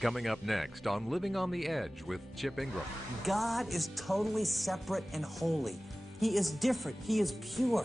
Coming up next on Living on the Edge with Chip Ingram. God is totally separate and holy. He is different. He is pure.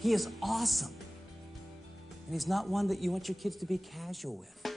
He is awesome. And He's not one that you want your kids to be casual with.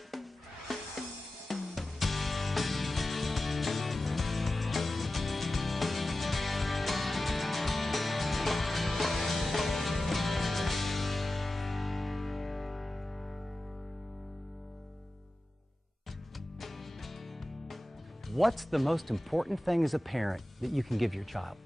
What's the most important thing as a parent that you can give your child?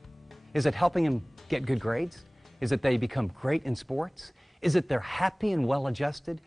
Is it helping them get good grades? Is it they become great in sports? Is it they're happy and well adjusted?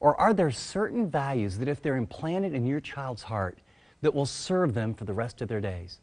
Or are there certain values that if they're implanted in your child's heart that will serve them for the rest of their days?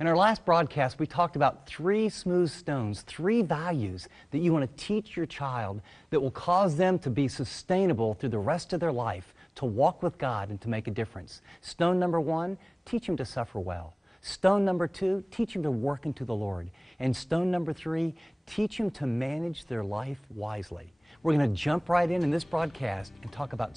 In our last broadcast, we talked about three smooth stones, three values that you want to teach your child that will cause them to be sustainable through the rest of their life, to walk with God and to make a difference. Stone number one, teach them to suffer well. Stone number two, teach them to work into the Lord. And stone number three, teach them to manage their life wisely. We're going to jump right in in this broadcast and talk about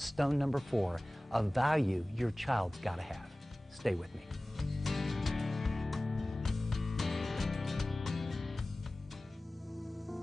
stone number four, a value your child's got to have. Stay with me.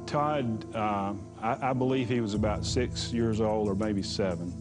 Todd, uh, I, I, believe he was about six years old or maybe seven.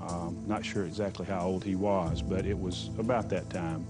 Um, not sure exactly how old he was, but it was about that time.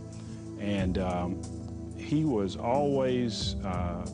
And um, he was always uh,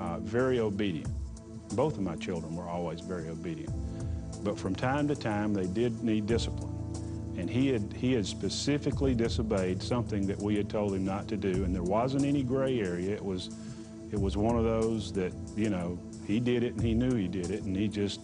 uh, very obedient. Both of my children were always very obedient. But from time to time, they did need discipline. And he had, he had specifically disobeyed something that we had told him not to do, and there wasn't any gray area. It was, it was one of those that, you know, he did it and he knew he did it, and he just,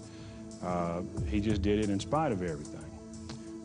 uh, he just did it in spite of everything.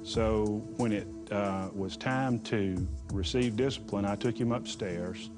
So when it uh, was time to receive discipline, I took him upstairs,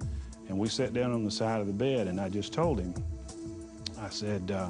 and we sat down on the side of the bed, and I just told him, I said, uh,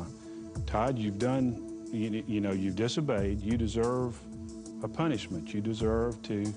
Todd, you've done, you, you, know, you've disobeyed. You deserve a punishment. You deserve to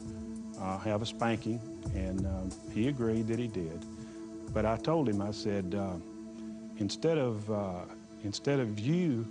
uh, have a spanking. And um, he agreed that he did. But I told him, I said, uh, instead of, uh, instead of you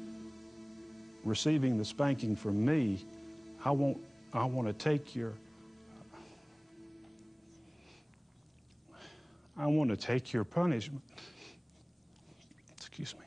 receiving the spanking from me, I want, I want to take your, I want to take your punishment. Excuse me.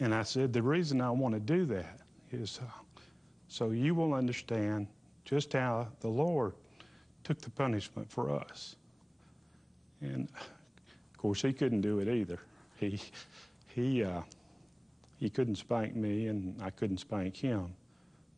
And I said, the reason I want to do that is uh, so you will understand just how the Lord took the punishment for us. And of course, he couldn't do it either. He, he, uh, he couldn't spank me, and I couldn't spank him.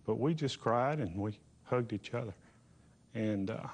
But we just cried and we hugged each other. And uh,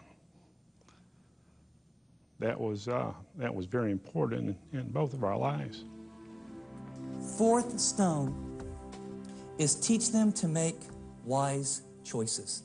that, was, uh, that was very important in, in both of our lives. Fourth stone is teach them to make wise choices.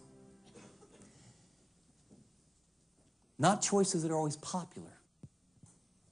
Not choices that are always popular,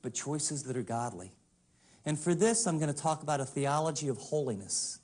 but choices that are godly. And for this, I'm going to talk about a theology of holiness.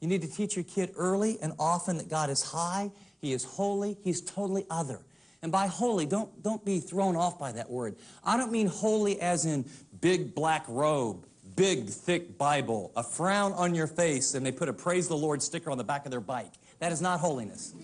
You need to teach your kid early and often that God is high, He is holy, He's totally other. And by holy, don't, don't be thrown off by that word. I don't mean holy as in big black robe, big, thick Bible, a frown on your face, and they put a praise the Lord sticker on the back of their bike. That is not holiness.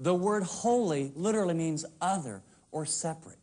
The word holy literally means other or separate.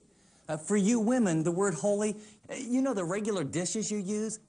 Uh, for you women, the word holy, you know the regular dishes you use?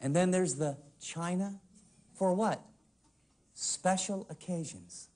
And then there's the china. For what? Special occasions.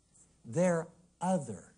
They're other.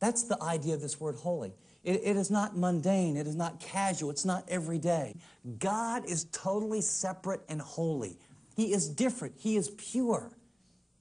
That's the idea of this word holy. It, it is not mundane. It is not casual. It's not everyday. God is totally separate and holy. He is different. He is pure.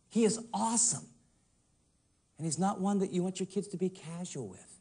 He is awesome. And He's not one that you want your kids to be casual with.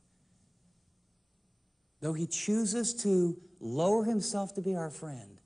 Though He chooses to lower Himself to be our friend,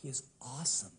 He is awesome.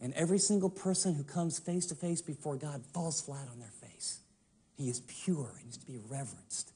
And every single person who comes face to face before God falls flat on their face. He is pure. and needs to be reverenced.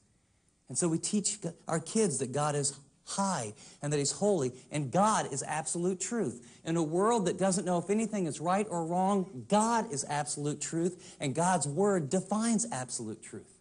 And so we teach our kids that God is high and that He's holy, and God is absolute truth. In a world that doesn't know if anything is right or wrong, God is absolute truth, and God's Word defines absolute truth.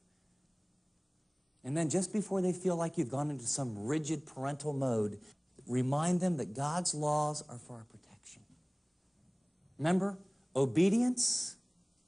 And then just before they feel like you've gone into some rigid parental mode, remind them that God's laws are for our protection. Remember, obedience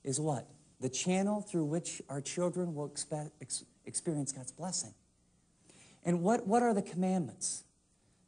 is what? the channel through which our children will expe- ex- experience God's blessing. And what, what are the commandments?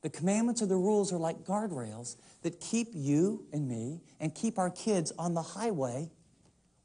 The commandments or the rules are like guardrails that keep you and me and keep our kids on the highway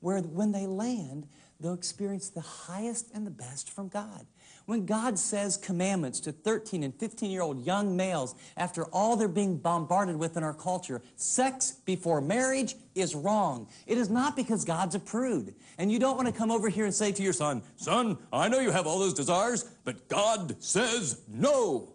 where when they land, they'll experience the highest and the best from God. When God says commandments to 13 and 15 year old young males after all they're being bombarded with in our culture, sex before marriage is wrong. It is not because God's a prude. And you don't want to come over here and say to your son, Son, I know you have all those desires, but God says no.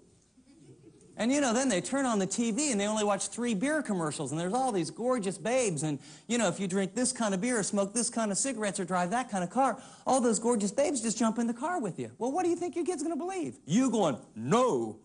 And you know, then they turn on the TV and they only watch three beer commercials, and there's all these gorgeous babes. And you know, if you drink this kind of beer, or smoke this kind of cigarettes, or drive that kind of car, all those gorgeous babes just jump in the car with you. Well, what do you think your kid's gonna believe? You going, no.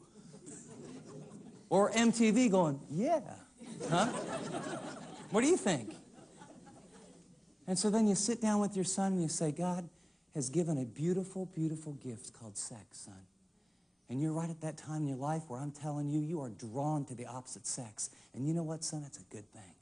Or MTV going, yeah. Huh? What do you think? And so then you sit down with your son and you say, God has given a beautiful, beautiful gift called sex, son. And you're right at that time in your life where I'm telling you, you are drawn to the opposite sex. And you know what, son? That's a good thing.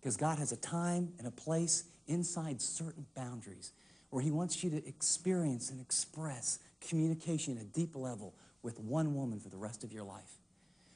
Because God has a time and a place inside certain boundaries where He wants you to experience and express communication at a deep level with one woman for the rest of your life.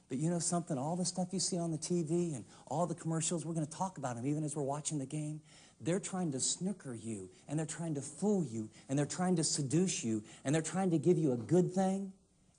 But you know something? All the stuff you see on the TV and all the commercials, we're going to talk about them even as we're watching the game. They're trying to snooker you and they're trying to fool you and they're trying to seduce you and they're trying to give you a good thing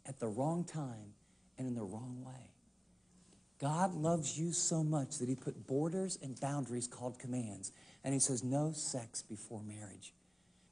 at the wrong time and in the wrong way. God loves you so much that he put borders and boundaries called commands. And he says, no sex before marriage.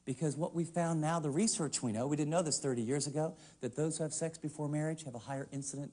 Because what we found now, the research we know, we didn't know this 30 years ago, that those who have sex before marriage have a higher incident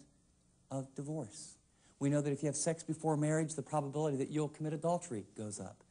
of divorce. We know that if you have sex before marriage, the probability that you'll commit adultery goes up.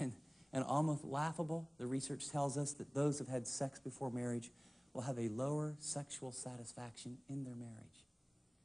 And, and almost laughable, the research tells us that those who've had sex before marriage will have a lower sexual satisfaction in their marriage.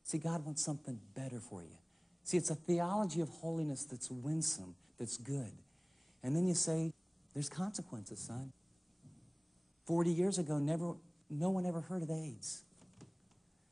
See, God wants something better for you. See, it's a theology of holiness that's winsome, that's good. And then you say, there's consequences, son. 40 years ago, never, no one ever heard of AIDS.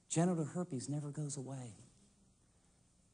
Genital herpes never goes away.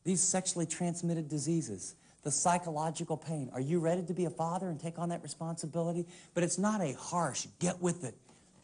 These sexually transmitted diseases, the psychological pain. Are you ready to be a father and take on that responsibility? But it's not a harsh, get with it,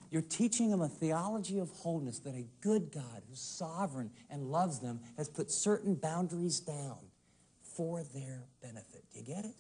you're teaching them a theology of wholeness that a good God who's sovereign and loves them has put certain boundaries down for their benefit. Do you get it?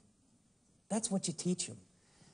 That's what you teach them.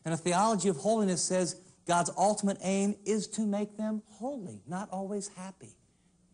And a theology of holiness says God's ultimate aim is to make them holy, not always happy.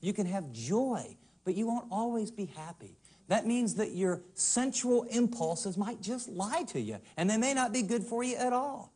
You can have joy, but you won't always be happy. That means that your sensual impulses might just lie to you, and they may not be good for you at all.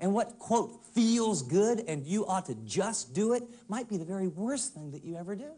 And what, quote, feels good and you ought to just do it might be the very worst thing that you ever do.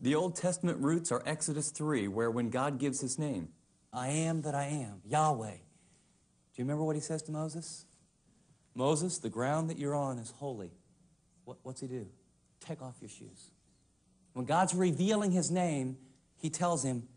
The Old Testament roots are Exodus 3, where when God gives his name, I am that I am, Yahweh. Do you remember what he says to Moses? Moses, the ground that you're on is holy. What, what's he do? Take off your shoes. When God's revealing his name, he tells him,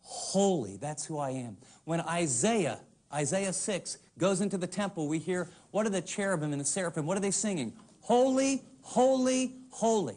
Holy, that's who I am. When Isaiah Isaiah 6 goes into the temple. We hear, what are the cherubim and the seraphim? What are they singing? Holy, holy, holy.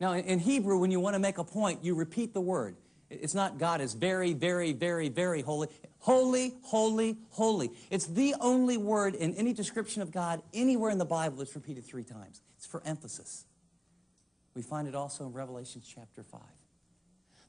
Now, in Hebrew, when you want to make a point, you repeat the word. It's not God is very, very, very, very holy. Holy, holy, holy. It's the only word in any description of God anywhere in the Bible that's repeated three times. It's for emphasis. We find it also in Revelation chapter 5.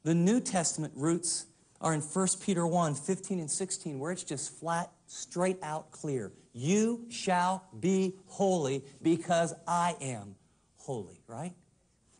The New Testament roots are in 1 Peter 1 15 and 16, where it's just flat, straight out clear. You shall be holy because I am holy, right?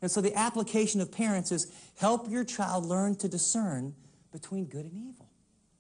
And so the application of parents is help your child learn to discern between good and evil.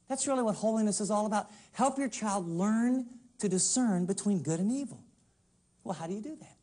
That's really what holiness is all about. Help your child learn to discern between good and evil. Well, how do you do that?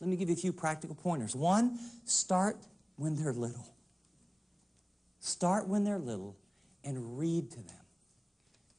Let me give you a few practical pointers. One, start when they're little. Start when they're little and read to them.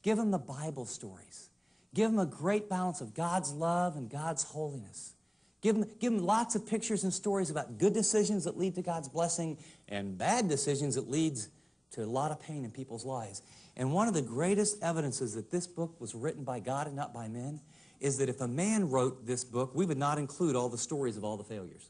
Give them the Bible stories. Give them a great balance of God's love and God's holiness. Give them, give them lots of pictures and stories about good decisions that lead to God's blessing and bad decisions that leads to a lot of pain in people's lives. And one of the greatest evidences that this book was written by God and not by men is that if a man wrote this book, we would not include all the stories of all the failures.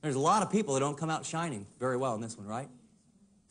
There's a lot of people that don't come out shining very well in this one, right?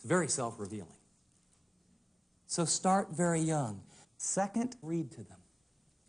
It's very self revealing. So start very young. Second, read to them.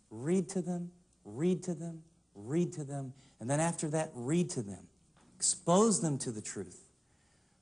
Read to them, read to them, read to them, and then after that, read to them. Expose them to the truth.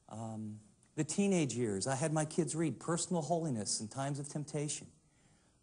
Um, the teenage years, I had my kids read Personal Holiness in Times of Temptation.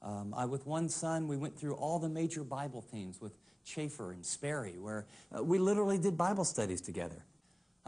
Um, I, with one son, we went through all the major Bible themes with Chafer and Sperry, where uh, we literally did Bible studies together.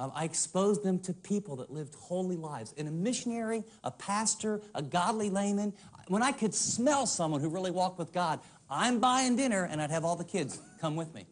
Um, I exposed them to people that lived holy lives. And a missionary, a pastor, a godly layman, when I could smell someone who really walked with God, I'm buying dinner, and I'd have all the kids come with me.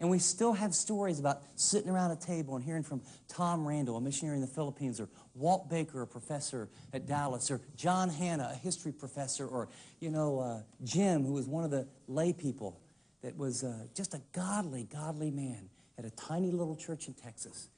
And we still have stories about sitting around a table and hearing from Tom Randall, a missionary in the Philippines, or Walt Baker, a professor at Dallas, or John Hannah, a history professor, or, you know, uh, Jim, who was one of the lay people that was uh, just a godly, godly man at a tiny little church in Texas.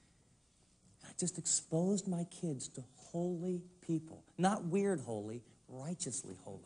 I just exposed my kids to holy people. Not weird holy, righteously holy.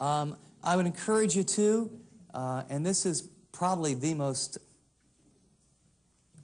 Um, I would encourage you to, uh, and this is probably the most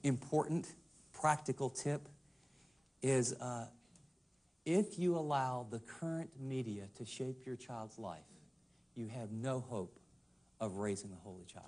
important practical tip is uh, if you allow the current media to shape your child's life, you have no hope of raising a holy child.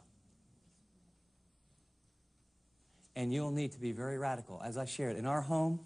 And you'll need to be very radical. As I shared, in our home,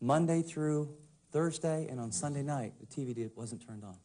Monday through Thursday and on Sunday night, the TV wasn't turned on.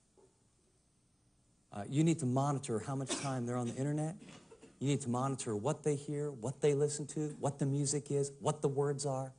Uh, you need to monitor how much time they're on the internet. You need to monitor what they hear, what they listen to, what the music is, what the words are.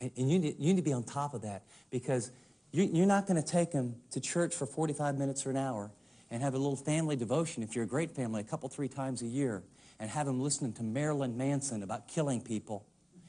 And, and you, need, you need to be on top of that because you, you're not going to take them to church for 45 minutes or an hour and have a little family devotion, if you're a great family, a couple, three times a year, and have them listening to Marilyn Manson about killing people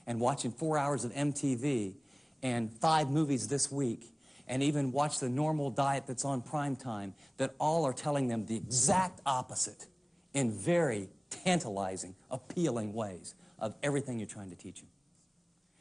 and watching four hours of MTV and five movies this week and even watch the normal diet that's on prime time that all are telling them the exact opposite in very tantalizing, appealing ways of everything you're trying to teach them.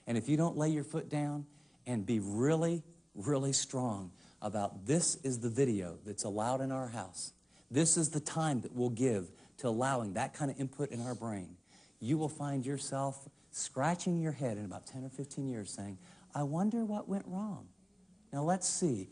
And if you don't lay your foot down and be really, really strong about this is the video that's allowed in our house, this is the time that we'll give to allowing that kind of input in our brain, you will find yourself scratching your head in about 10 or 15 years saying, I wonder what went wrong. Now let's see.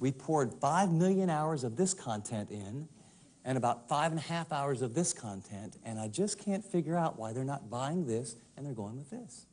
We poured 5 million hours of this content in and about five and a half hours of this content, and I just can't figure out why they're not buying this and they're going with this.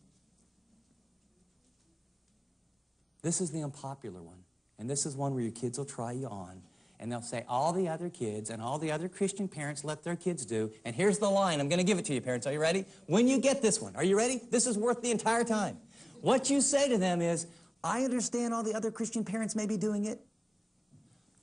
This is the unpopular one, and this is one where your kids will try you on, and they'll say all the other kids and all the other Christian parents let their kids do, and here's the line. I'm going to give it to you, parents. Are you ready? When you get this one, are you ready? This is worth the entire time. What you say to them is, I understand all the other Christian parents may be doing it,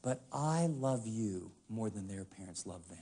but I love you more than their parents love them.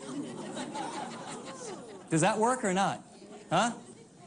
Does that work or not? Huh?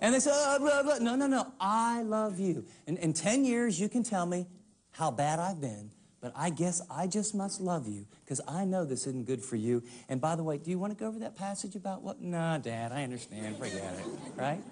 And they say, oh, blah, blah. no, no, no, I love you. In, in 10 years, you can tell me how bad I've been, but I guess I just must love you because I know this isn't good for you. And by the way, do you want to go over that passage about what? No, Dad, I understand. Forget it, right?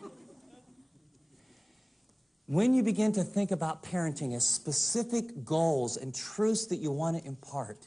When you begin to think about parenting as specific goals and truths that you want to impart,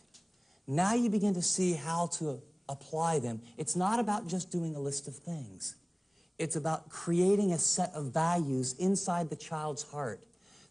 now you begin to see how to apply them. It's not about just doing a list of things. It's about creating a set of values inside the child's heart.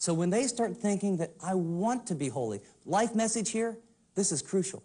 So when they start thinking that I want to be holy, life message here, this is crucial.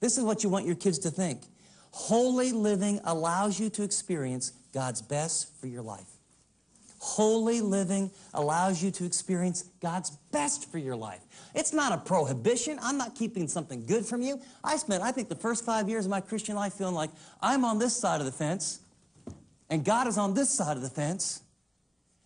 This is what you want your kids to think. Holy living allows you to experience God's best for your life. Holy living allows you to experience God's best for your life. It's not a prohibition. I'm not keeping something good from you. I spent, I think, the first five years of my Christian life feeling like I'm on this side of the fence and God is on this side of the fence.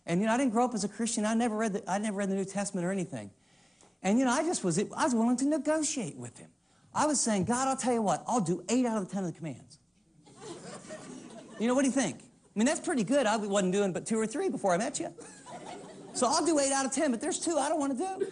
And, you know, I didn't grow up as a Christian. I never read the, I never read the New Testament or anything. And, you know, I just was, I was willing to negotiate with him. I was saying, God, I'll tell you what, I'll do eight out of the ten of the commands. you know, what do you think? I mean, that's pretty good. I wasn't doing but two or three before I met you. So I'll do eight out of ten, but there's two I don't want to do.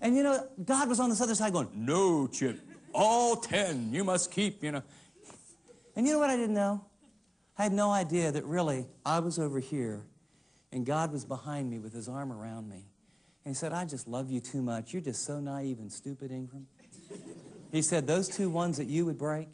And you know, God was on this other side going, No, Chip, all ten you must keep, you know. And you know what I didn't know? I had no idea that really I was over here and God was behind me with his arm around me. And he said, I just love you too much. You're just so naive and stupid, Ingram. He said, Those two ones that you would break,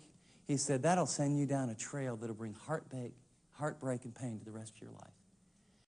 he said, that'll send you down a trail that'll bring heartbreak heartbreak and pain to the rest of your life.